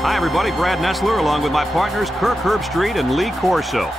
Hi, everybody. Brad Nessler along with my partners Kirk Herbstreit and Lee Corso.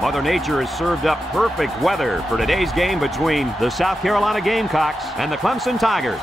Mother Nature has served up perfect weather for today's game between the South Carolina Gamecocks and the Clemson Tigers.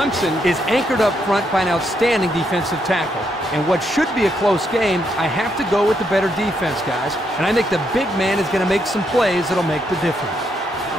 Clemson is anchored up front by an outstanding defensive tackle. And what should be a close game, I have to go with the better defense, guys. And I think the big man is going to make some plays that'll make the difference.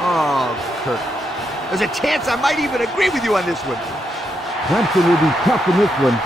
Oh, Kirk. There's a chance I might even agree with you on this one. Clemson will be tough in this one.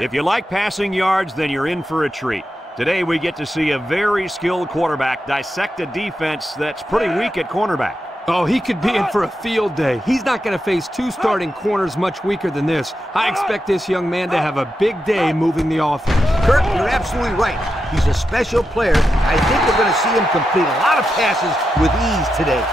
If you like passing yards, then you're in for a treat. Today we get to see a very skilled quarterback dissect a defense that's pretty weak at cornerback. Oh, he could be in for a field day. He's not going to face two starting corners much weaker than this. I expect this young man to have a big day moving the offense. Kirk, you're absolutely right. He's a special player. I think we're going to see him complete a lot of passes with ease today.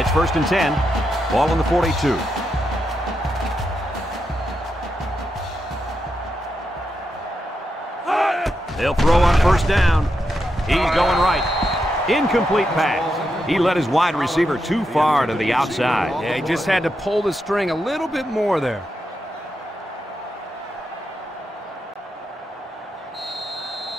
It's first and 10. Ball on the 42. They'll throw on first down. He's going right. Incomplete pass. He led his wide receiver too far to the outside. Yeah, he just had to pull the string a little bit more there.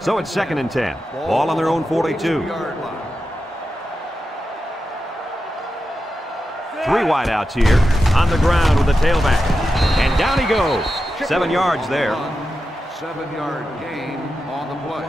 So it's second and 10. Ball on their own 42. Three wideouts here. On the ground with the tailback. And down he goes. Seven yards there. Seven yard gain on the play.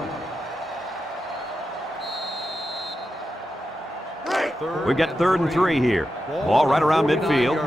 We've got third and three here. Ball right around midfield.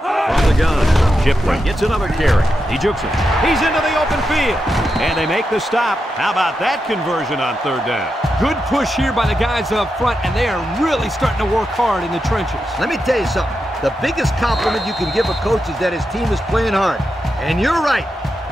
From the gun. Shipley gets another carry. He jukes it. He's into the open field. And they make the stop. How about that conversion on third down? Good push here by the guys up front, and they are really starting to work hard in the trenches. Let me tell you something. The biggest compliment you can give a coach is that his team is playing hard. And you're right.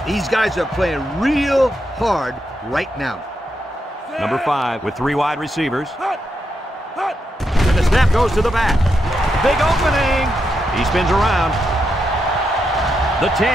These guys are playing real hard right now. Number five with three wide receivers. And the snap goes to the back. Big opening. He spins around. The 10.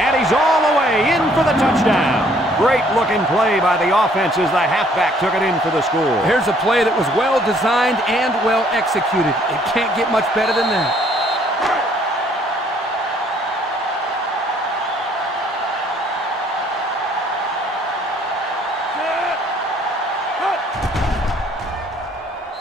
And he's all the way in for the touchdown. Great looking play by the offense as the halfback took it in for the score. Here's a play that was well designed and well executed. It can't get much better than that.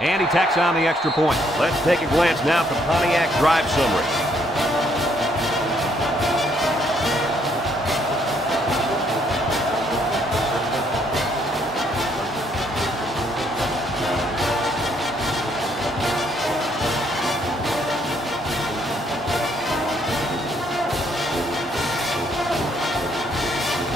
And he tacks on the extra point. Let's take a glance now at the Pontiac drive summary.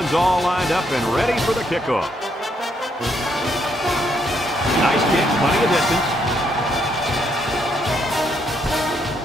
Everyone's all lined up and ready for the kickoff. Nice kick, plenty of distance.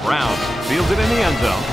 Brown fields it in the end zone.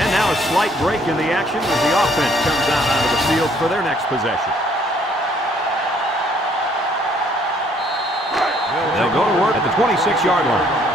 And now a slight break in the action as the offense comes out onto the field for their next possession. They'll go to work at the 26-yard line.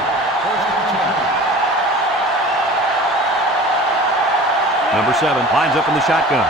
Number seven lines up in the shotgun.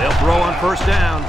They'll throw on first down.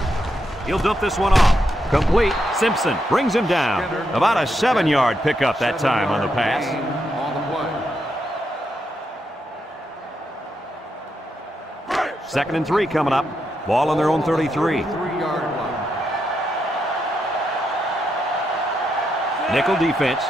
He'll dump this one off. Complete. Simpson brings him down. About a seven-yard pickup that time on the pass. Second and three coming up. Ball on their own 33. Nickel defense.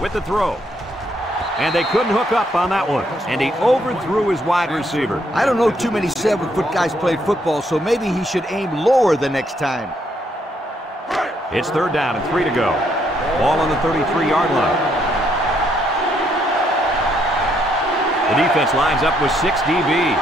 With the throw. And they couldn't hook up on that one. And he overthrew his wide receiver. I don't know too many seven-foot guys play football, so maybe he should aim lower the next time. It's third down and three to go. Ball on the 33-yard line. The defense lines up with six DBs.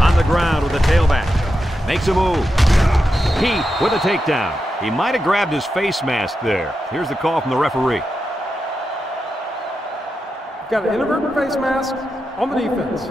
On the ground with the tailback. Makes a move. Heath with a takedown. He might have grabbed his face mask there. Here's the call from the referee. Got an inadvertent face mask on the defense.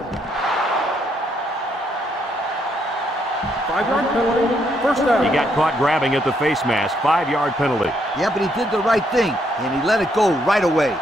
Five-yard penalty, first down. He got caught grabbing at the face mask. Five-yard penalty. Yeah, but he did the right thing, and he let it go right away.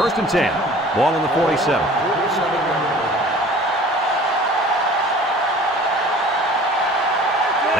First and 10. Ball on the 47.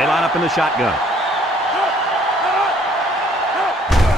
They line up in the shotgun.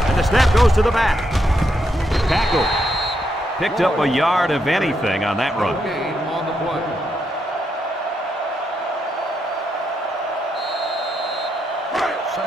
And the snap goes to the back. Tackle. Picked up a yard of anything on that run.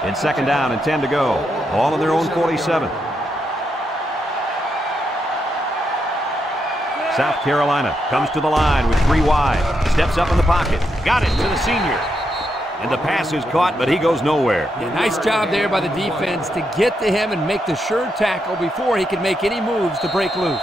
In second down and 10 to go. All on their own 47. South Carolina comes to the line with three wide. Steps up in the pocket. Got it to the senior. And the pass is caught, but he goes nowhere. Yeah, nice job there by the defense to get to him and make the sure tackle before he can make any moves to break loose.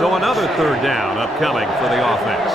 So another third down upcoming for the offense.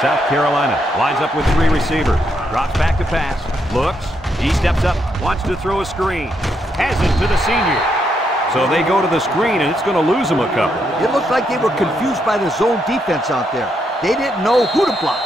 South Carolina lines up with three receivers. Drops back to pass. Looks. He steps up. Wants to throw a screen. Has it to the senior. So they go to the screen, and it's going to lose them a couple. It looked like they were confused by the zone defense out there. They didn't know who to block.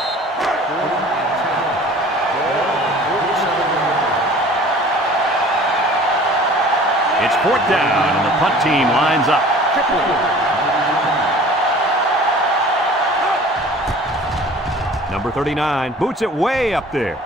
It's fourth down, and the punt team lines up. Number 39 boots it way up there.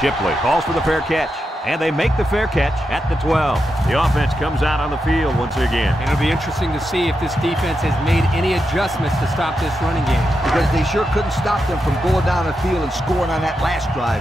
Shipley calls for the fair catch, and they make the fair catch at the 12. The offense comes out on the field once again. And it'll be interesting to see if this defense has made any adjustments to stop this running game. because they sure couldn't stop them from going down the field and scoring on that last drive.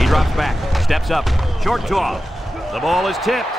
He drops back, steps up, short toss. The ball is tipped.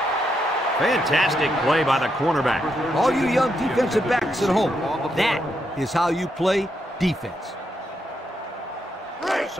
Fantastic play by the cornerback. All you young defensive backs at home, that is how you play defense.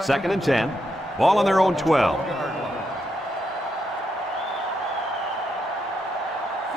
Second and 10. Ball on their own 12.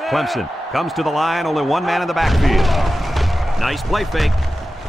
Clemson comes to the line, only one man in the backfield. Nice play fake.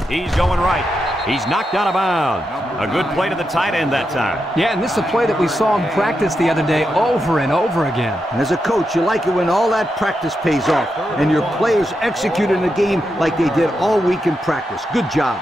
He's going right. He's knocked out of bounds. A good play to the tight end that time. Yeah, and this is a play that we saw him practice the other day over and over again. And as a coach, you like it when all that practice pays off and your players execute in the game like they did all week in practice. Good job.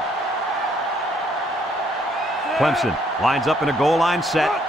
Clemson lines up in a goal line set.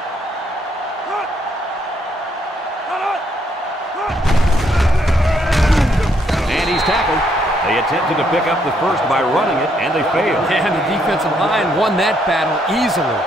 They attempted to pick up the first by running it, and they failed. And the defensive line won that battle easily.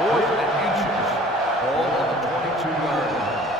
Fourth and inches. Ball on the 22-yard line.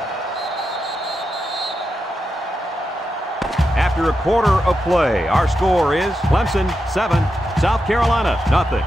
After a quarter of play, our score is Clemson 7, South Carolina nothing.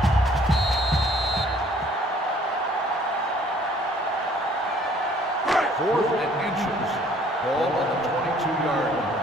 Fourth and inches. Ball on the 22-yard line.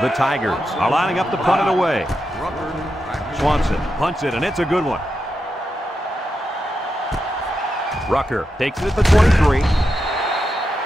The Tigers are lining up to punt it away. Rucker back to Swanson punts it, and it's a good one. Rucker takes it at the 23.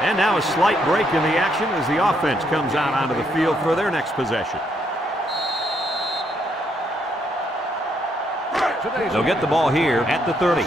And now a slight break in the action as the offense comes out onto the field for their next possession. They'll get the ball here at the 30.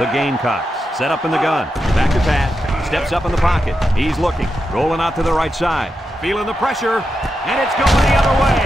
The Gamecocks set up in the gun. Back to pass. Steps up in the pocket. He's looking. Rolling out to the right side. Feeling the pressure. And it's going the other way.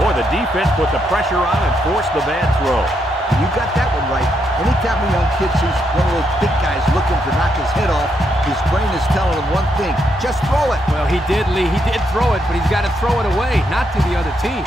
Boy, the defense put the pressure on and forced the bad throw. You got that one right. Anytime a young kid sees one of those big guys looking to knock his head off, his brain is telling him one thing. Just throw it. Well, he did, Lee. He did throw it, but he's got to throw it away, not to the other team.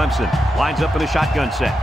Clemson lines up in a shotgun set.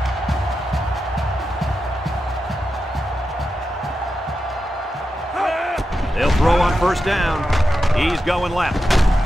They'll throw on first down. He's going left.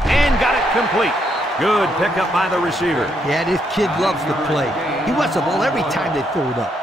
And got it complete. Good pickup by the receiver. Yeah, this kid loves to play. He wants the ball every time they throw it up.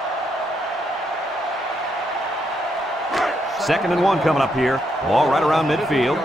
Second and one coming up here. Ball right around midfield.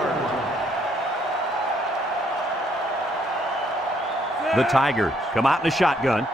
The Tigers come out in a shotgun.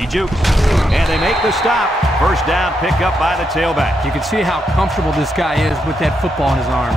He jukes, and they make the stop. First down, pick up by the tailback. You can see how comfortable this guy is with that football in his arms.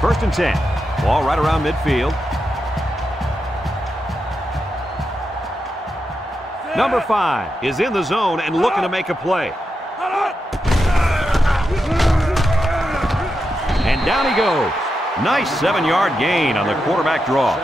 First and 10. Ball right around midfield. Number five is in the zone and looking to make a play. Down he goes. Nice seven-yard gain on the quarterback draw.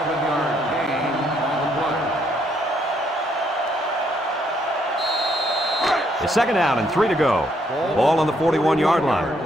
The. Second down and three to go. Ball on the 41-yard line.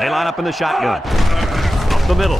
They line up in the shotgun. Up the middle.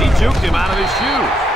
He juked him out of his shoes.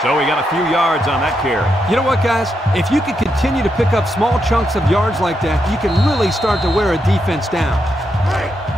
So he got a few yards on that carry. You know what, guys? If you can continue to pick up small chunks of yards like that, you can really start to wear a defense down.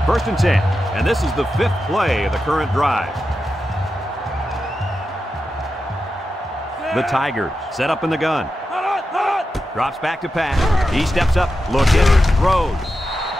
First and 10. And this is the fifth play of the current drive. The Tigers set up in the gun. Drops back to pass. He steps up, looking, throws.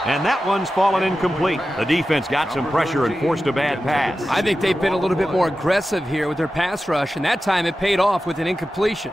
And that one's fallen incomplete. The defense got some pressure and forced a bad pass. I think they've been a little bit more aggressive here with their pass rush, and that time it paid off with an incompletion.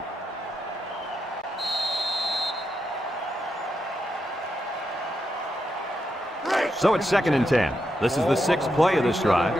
So it's second and 10. This is the sixth play of this drive.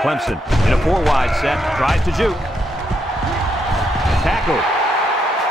Clemson in a four-wide set, tries to juke. Tackle.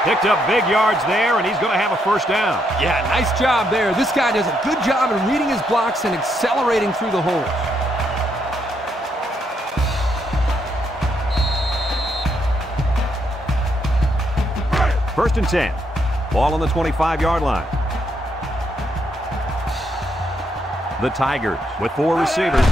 Picked up big yards there, and he's going to have a first down. Yeah, nice job there. This guy does a good job in reading his blocks and accelerating through the holes. First and 10. Ball on the 25-yard line. The Tigers with four receivers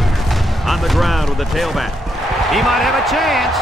on the ground with the tailback. He might have a chance.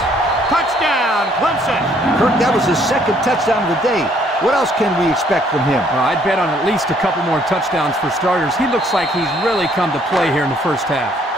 Touchdown, Clemson. Kirk, that was his second touchdown of the day. What else can we expect from him? Well, I'd bet on at least a couple more touchdowns for starters. He looks like he's really come to play here in the first half.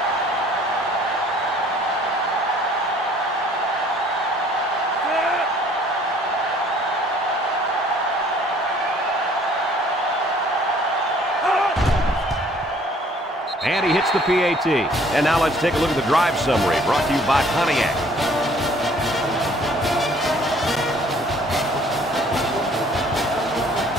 And now let's take a look at the drive summary brought to you by Pontiac.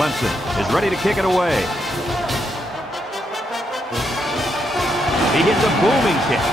Clemson is ready to kick it away. He hits a booming kick.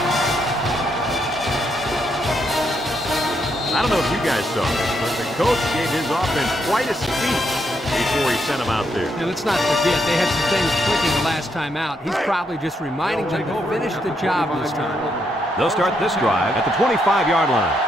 I don't know if you guys saw this, but the coach gave his offense quite a speech before he sent them out there. And let's not forget, they had some things clicking the last time out. He's probably just reminding them to finish the job this time. They'll start this drive at the 25-yard line.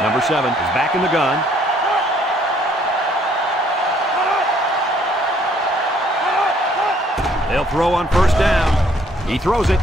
Number seven is back in the gun. They'll throw on first down. He throws it.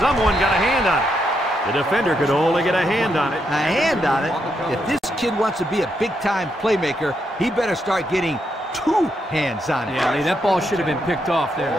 Someone got a hand on it. The defender could only get a hand on it. A hand on it. If this kid wants to be a big-time playmaker, he better start getting two hands on it. Yeah, Lee, that ball should have been picked off there.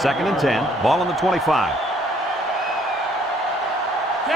Second and 10. Ball on the 25.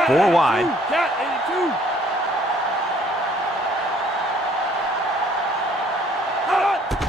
Four wide.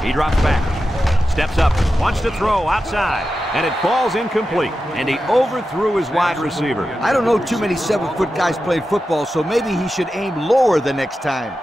He drops back. Steps up. Wants to throw outside. And it falls incomplete. And he overthrew his wide receiver. I don't know too many seven-foot guys playing football, so maybe he should aim lower the next time.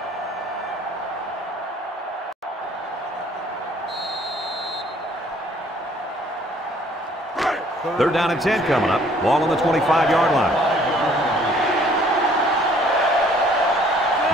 Third down and 10 coming up. Ball on the 25-yard line.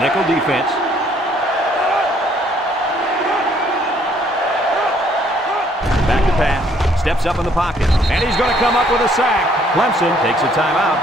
Nickel defense. pass. Steps up in the pocket. And he's going to come up with a sack. Clemson takes a timeout.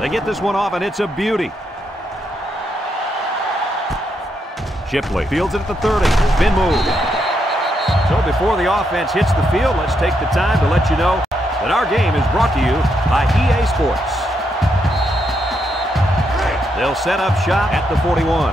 They get this one off, and it's a beauty. Shipley fields it at the 30. Spin move. So before the offense hits the field, let's take the time to let you know that our game is brought to you by EA Sports. They'll set up shot at the 41.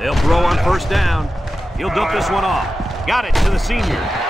They'll throw on first down. He'll dump this one off. Got it to the senior.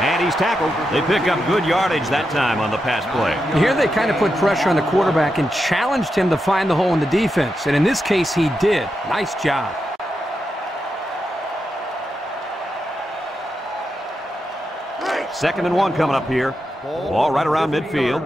And he's tackled. They pick up good yardage that time on the pass play. Here they kind of put pressure on the quarterback and challenged him to find the hole in the defense. And in this case, he did. Nice job. Second and one coming up here. Ball right around midfield.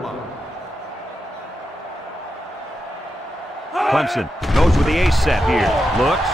Clemson goes with the ace set here. Looks.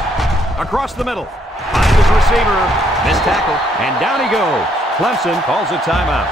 Across the middle. Finds his receiver. Missed tackle. And down he goes. Clemson calls a timeout.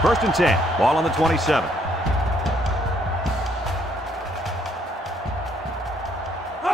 First and 10. Ball on the 27.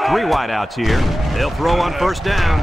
Three wideouts here. They'll throw on first down.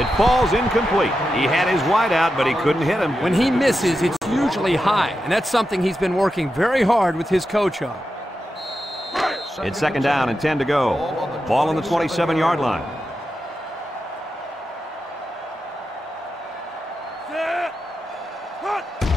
It falls incomplete. He had his wideout, but he couldn't hit him. When he misses, it's usually high, and that's something he's been working very hard with his coach on. It's second down and 10 to go. Ball on the 27-yard line.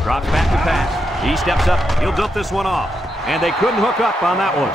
Drops back to pass. He steps up. He'll dump this one off. And they couldn't hook up on that one.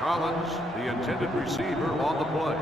Collins, the intended receiver, on the play.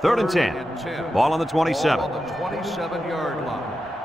Third and 10. and 10. Ball on the 27. Ball on the 27-yard line.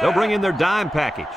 They'll bring in their dime package.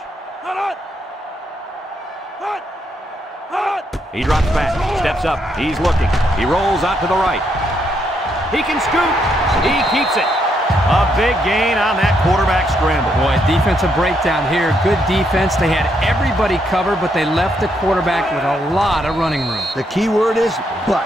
He drops back, steps up, he's looking. He rolls out to the right. He can scoop. He keeps it. A big gain on that quarterback scramble. Boy, defensive breakdown here. Good defense. They had everybody covered, but they left the quarterback with a lot of running room. The key word is but.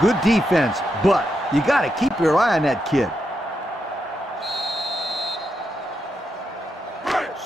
Good defense, but you got to keep your eye on that kid.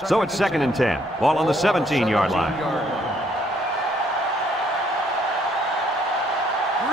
So it's second and 10. Ball on the 17-yard line.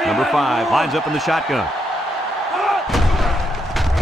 Number five lines up in the shotgun.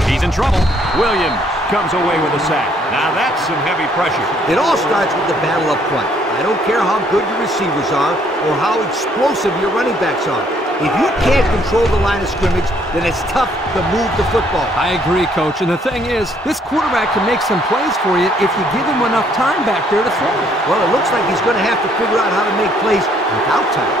He's in trouble. Williams comes away with a sack. Now that's some heavy pressure. It all starts with the battle up front. I don't care how good your receivers are or how explosive your running backs are. If you can't control the line of scrimmage, then it's tough to move the football. I agree, Coach. And the thing is, this quarterback can make some plays for you if you give him enough time back there to throw. Well, it looks like he's going to have to figure out how to make plays without time.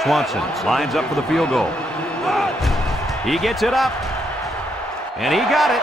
Swanson lines up for the field goal. He gets it up. And he got it.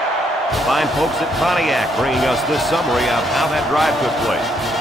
Fine folks at Pontiac bringing us this summary of how that drive took place.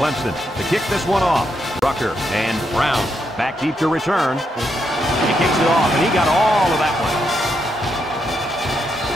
Clemson kick this one off. Rucker and Brown back deep to return. He kicks it off, and he got all of that one.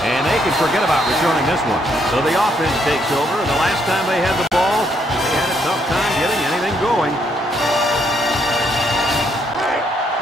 And they can forget about returning this one. So the offense takes over, and the last time they had the ball, they had a tough time getting anything going.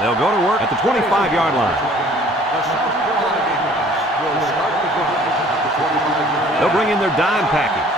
They'll go to work at the 25-yard line. The South Carolina Gamecocks will start the drive at the 25-yard They'll bring in their dime package.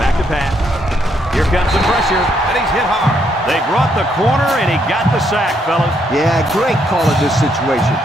Back to pass. Here comes the pressure, and he's hit hard. They brought the corner, and he got the sack, fellas. Yeah, great call in this situation.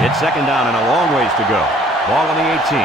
It's second down and a long ways to go. Ball on the 18.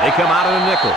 They come out of the nickel.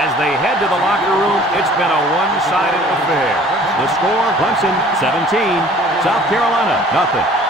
As they head to the locker room, it's been a one-sided affair. The score, Clemson 17, South Carolina nothing.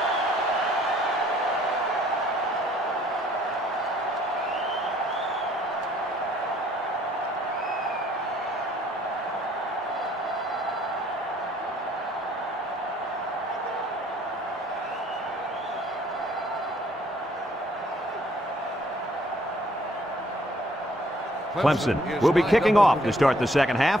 Clemson will be kicking off to start the second half.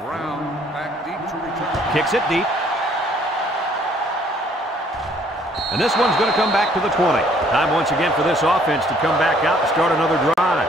Kicks it deep. And this one's going to come back to the 20. Time once again for this offense to come back out and start another drive.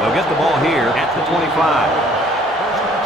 They'll get the ball here at the 25. First and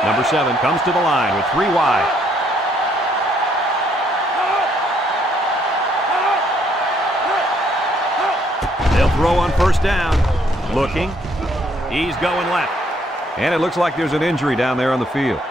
10. Number seven comes to the line with three wide. First down. Looking. He's going left. And it looks like there's an injury down there on the field.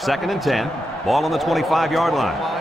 Second and 10. Ball on the 25-yard line.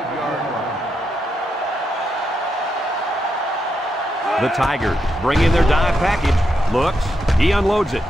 The Tigers bring in their dime package. Looks. He unloads it.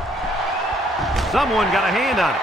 Someone got a hand on it.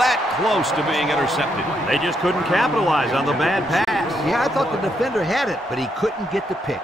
That close to being intercepted. They just couldn't capitalize on the bad pass. Yeah, I thought the defender had it, but he couldn't get the pick.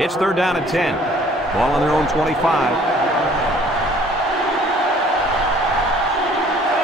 It's third down and 10. Ball on their own 25.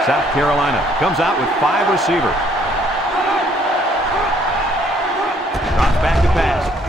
South Carolina comes out with five receivers.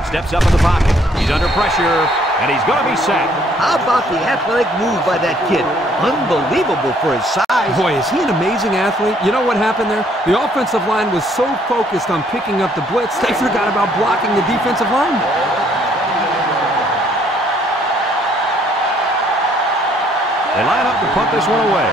Steps up in the pocket. He's under pressure, and he's going to be sacked. How about the athletic move by that kid? Unbelievable for his size. Boy, is he an amazing athlete. You know what happened there? The offensive line was so focused on picking up the blitz, they forgot about blocking the defensive line. They line up to punt this one away.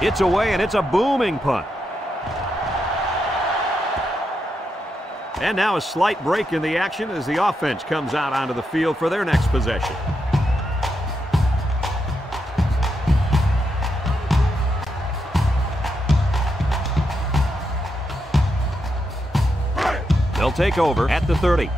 It's away, and it's a booming punt. And now a slight break in the action as the offense comes out onto the field for their next possession. They'll take over at the 30.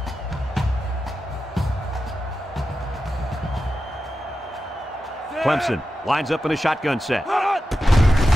Clemson lines up in a shotgun set.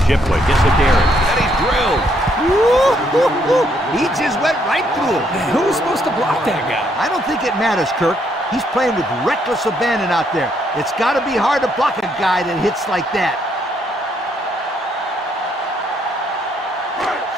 Shipley gets the carry, and he's drilled. Woo-hoo-hoo. He just went right through him. Who was supposed to block that guy? I don't think it matters, Kirk. He's playing with reckless abandon out there. It's got to be hard to block a guy that hits like that.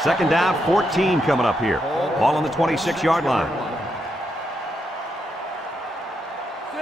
Second down, 14 coming up here. Ball on the 26-yard line.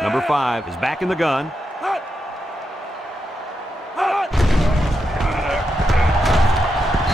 Number five is back in the gun.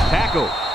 Tackle.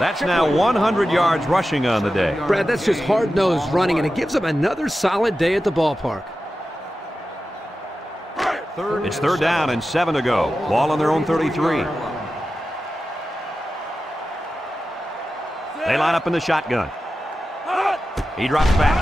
That's now 100 yards rushing on the day. Brad, that's just hard-nosed running, and it gives him another solid day at the ballpark. It's third down and seven to go. Ball on their own 33. They line up in the shotgun. He drops back.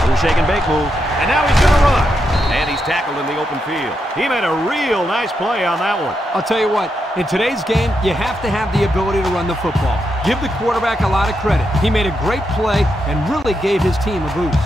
Little shake and bake move. And now he's going to run. He's tackled in the open field. He made a real nice play on that one. I'll tell you what, in today's game, you have to have the ability to run the football. Give the quarterback a lot of credit. He made a great play and really gave his team a boost.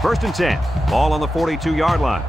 First and 10. Ball on the 42-yard line.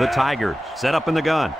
The Tigers set up in the gun.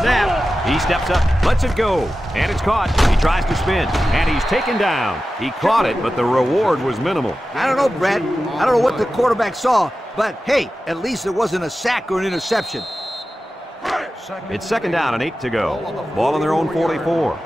And snap. He steps up, lets it go, and it's caught. He tries to spin, and he's taken down. He caught it, but the reward was minimal. I don't know, Brad. I don't know what the quarterback saw, but hey, at least it wasn't a sack or an interception. It's second down and eight to go. Ball on their own 44.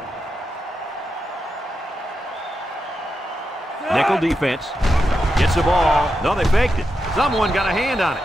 Nickel defense. Gets the ball. No, they faked it. Someone got a hand on it.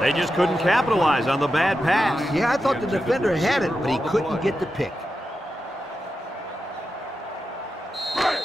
They just couldn't capitalize on the bad pass. Yeah, I thought the defender had it, but he couldn't get the pick.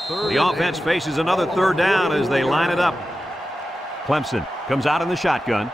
The offense faces another third down as they line it up. Clemson comes out in the shotgun.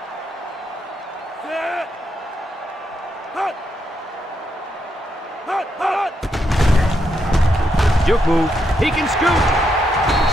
Juke move. He can scoot.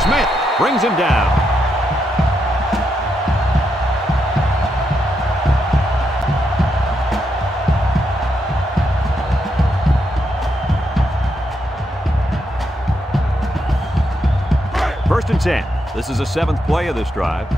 Smith brings him down. It's in. This is the seventh play of this drive.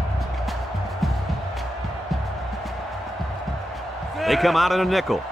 They come out in a nickel.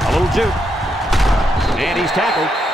A little juke. And he's tackled.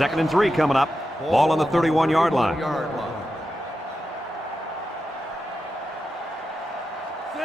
Second and three coming up. Ball on the 31-yard line.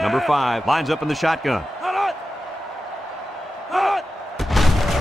Number five lines up in the shotgun.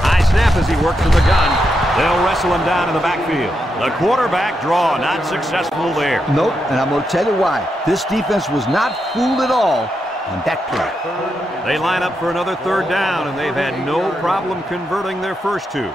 High snap as he works from the gun. They'll wrestle him down in the backfield. The quarterback draw not successful there. Nope, and I'm going to tell you why. This defense was not fooled at all on that play. They line up for another third down, and they've had no problem converting their first two.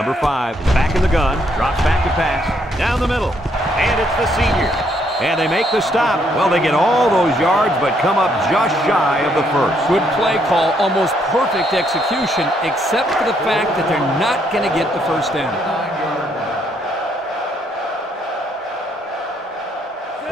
Number five is back in the gun, drops back to pass, down the middle, and it's the senior. And they make the stop. Well, they get all those yards, but come up just shy of the first. Good play call, almost perfect execution, except for the fact that they're not going to get the first down.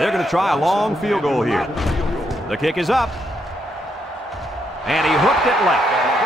They're going to try a long field goal here. The kick is up. And he hooked it left.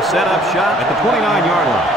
They'll set up shop at the 29-yard line.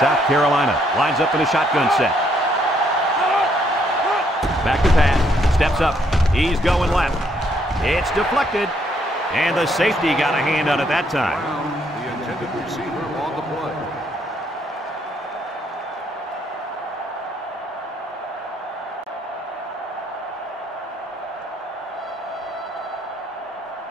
South Carolina lines up in a shotgun set. Back to pass. Steps up. He's going left. It's deflected. And the safety got a hand on it that time. Brown, the intended receiver on the play.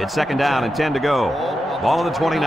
It's second down and 10 to go. Ball on the 29.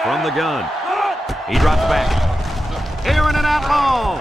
From the gun. He drops back. Aaron and out long.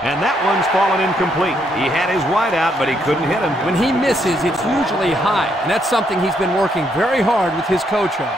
And that one's fallen incomplete. He had his wide out, but he couldn't hit him. When he misses, it's usually high, and that's something he's been working very hard with his coach on.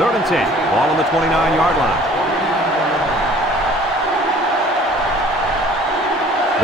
Third and 10. Ball on the 29-yard line.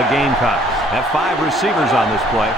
The Gamecocks have five receivers on this play.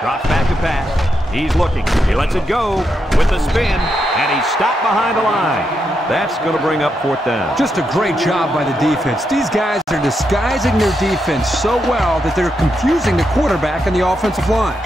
Drops back to pass. He's looking. He lets it go with the spin, and he's stopped behind the line. That's going to bring up fourth down. Just a great job by the defense. These guys are disguising their defense so well that they're confusing the quarterback and the offensive line.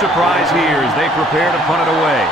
Surprise here as they prepare to punt it away.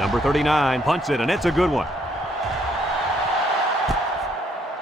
Number 39 punts it, and it's a good one.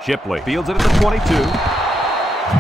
Shipley fields it at the 22.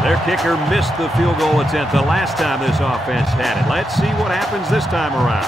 Their kicker missed the field goal attempt the last time this offense had it. Let's see what happens this time around.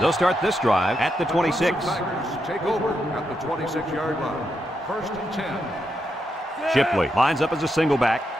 They'll start this drive at the 26. Take over at the 26-yard line. First and 10. Shipley lines up as a single back.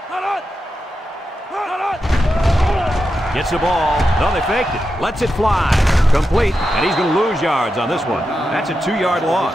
Gets the ball. No, they faked it. Lets it fly. Complete. And he's going to lose yards on this one. That's a two-yard loss.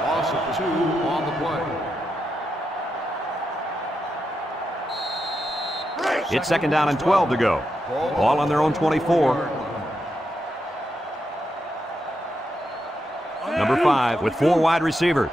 Loss of two on the play. It's second down and 12 to go. Ball on their own 24. Number five with four wide receivers.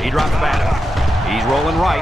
He drops back. He's rolling right.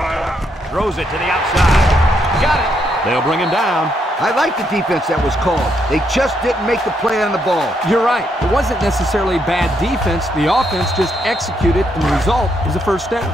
Throws it to the outside. Got it. They'll bring him down. I like the defense that was called. They just didn't make the play on the ball. You're right. It wasn't necessarily bad defense. The offense just executed, and the result is a first down.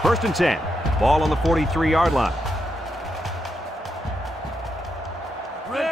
First and 10. Ball on the 43-yard line.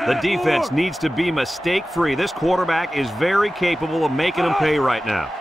The defense needs to be mistake-free. This quarterback is very capable of making them pay right now.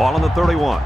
Ball on the 31.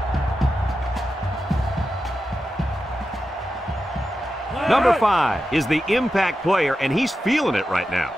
Number five is the impact player, and he's feeling it right now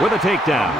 with a takedown. On the carry. Gain of eight on the play.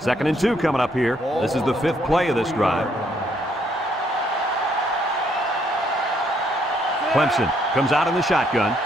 Second and two coming up here. This is the fifth play of this drive. Clemson comes out in the shotgun.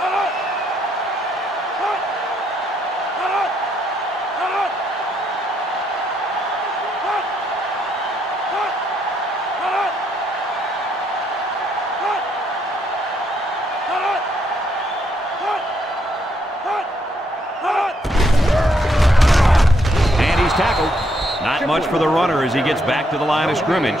And he's tackled. Not much for the runner as he gets back to the line of scrimmage.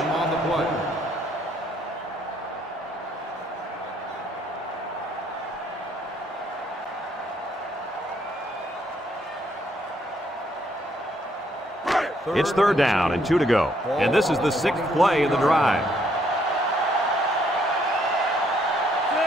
It's third down and two to go. And this is the sixth play of the drive.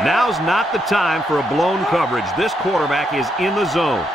Now's not the time for a blown coverage. This quarterback is in the zone.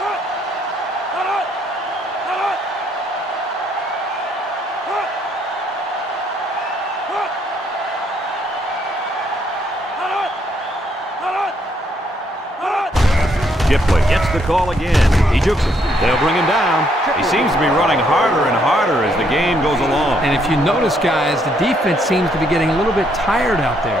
Shipley gets the call again. He jukes him. They'll bring him down. He seems to be running harder and harder as the game goes along. And if you notice, guys, the defense seems to be getting a little bit tired out there.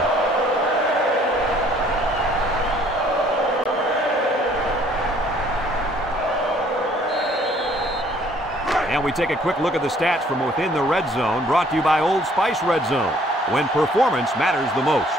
And we take a quick look at the stats from within the red zone, brought to you by Old Spice Red Zone, when performance matters the most.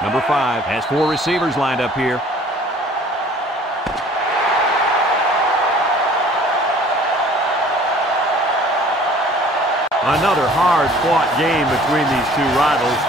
Number five has four receivers lined up here. Another hard-fought game between these two rivals.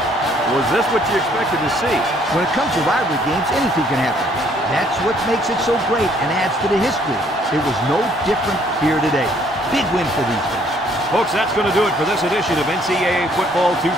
Was this what you expected to see? When it comes to rivalry games, anything can happen. That's what makes it so great and adds to the history. It was no different here today. Big win for these guys. Folks, that's going to do it for this edition of NCAA Football 2006.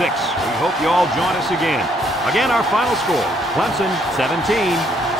We hope you all join us again. Again, our final score, Clemson 17,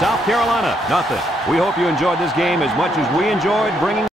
South Carolina nothing. We hope you enjoyed this game as much as we enjoyed bringing